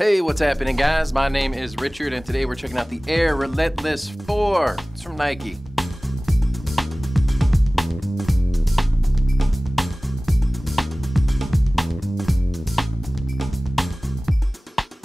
Hey, what's happening, guys? My name is Richard, and today we're checking out the Air Relentless 4. It's from Nike.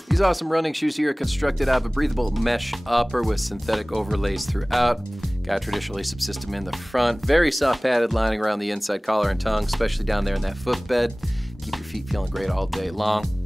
These awesome running shoes here are constructed out of a breathable mesh upper with synthetic overlays throughout. Got traditional lace-up system in the front. Very soft padded lining around the inside collar and tongue, especially down there in that footbed. Keep your feet feeling great all day long.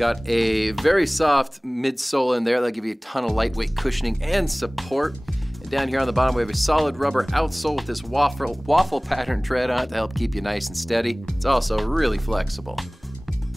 Got a very soft midsole in there that'll give you a ton of lightweight cushioning and support. And down here on the bottom, we have a solid rubber outsole with this waffle, waffle pattern tread on it to help keep you nice and steady. It's also really flexible.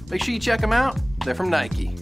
Make sure you check them out. They're from Nike.